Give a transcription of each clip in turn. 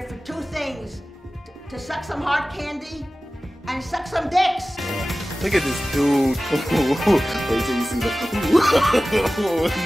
I came here for two things to suck some hard candy and suck some dicks. Look at this dude. Wait till you see the.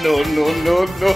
no, no, no, no.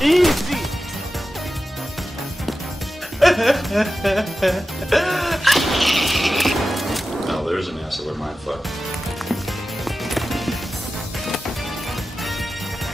Easy! There's an answer where mine fuck.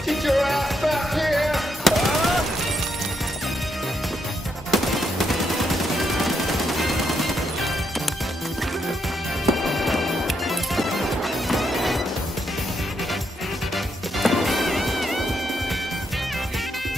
Get your ass back here!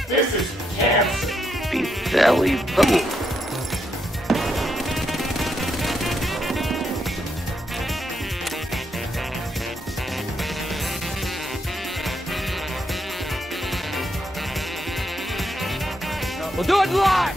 This is cancer! Be belly button. We'll do it live!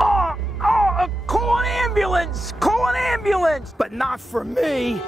Oh, oh, call an ambulance! Call an ambulance! But not for me!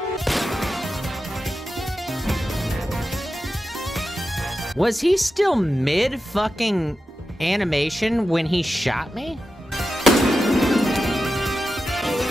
Was he still mid fucking animation when he shot me?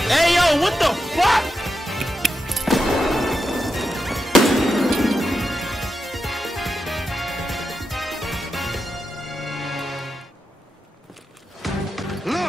Hey yo, what the fuck?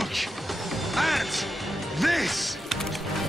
Look at this.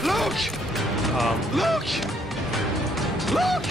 Look. Um. Look. Look.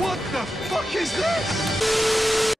What the fuck is this?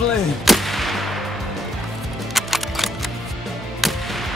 A goblin!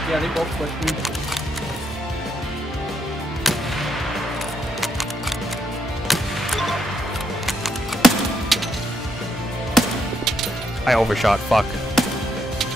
Yeah, they both pushed me. I overshot. Fuck.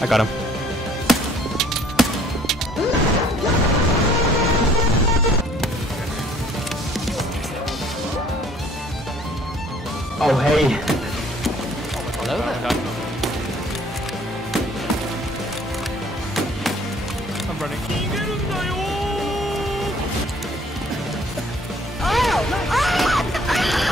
I got him. Oh, hey. Hello there. I'm running.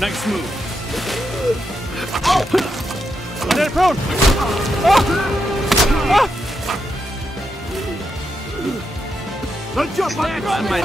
Nice move. Oh! I did it prone. Ah! Let's jump on my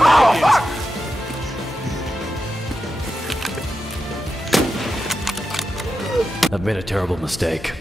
I've made a terrible mistake.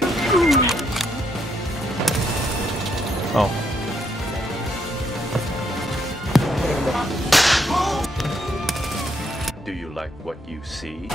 Oh. Do you like what you see?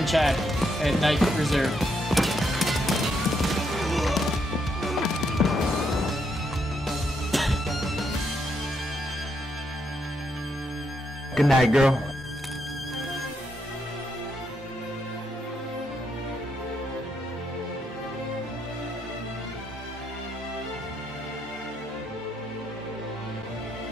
Fucking Chad at Night Reserve. Good night, girl.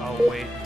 I'll wait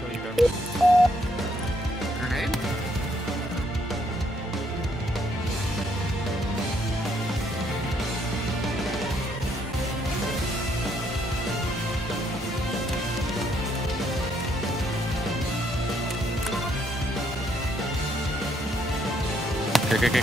What the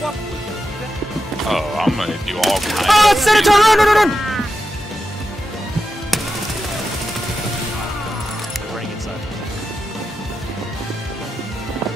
fuck? Oh, I'm gonna do all kinds Oh, of ah, Senator, run, run, run, run! They're running inside.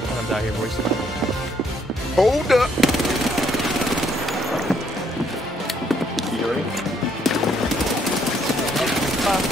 Someone's out here, boys. Hold up.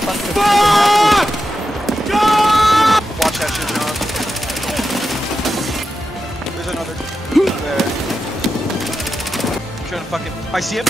Watch trying to fucking. I see him.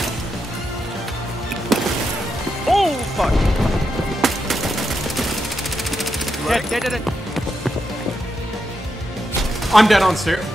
Oh fuck! Dead, dead, dead, dead. I'm dead on stairs.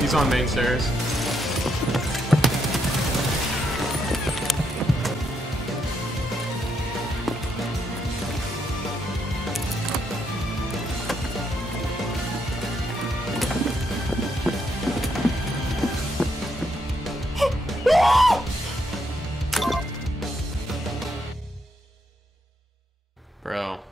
He's on main stairs.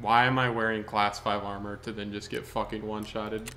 Why am I wearing class 5 armor to then just get fucking one-shotted?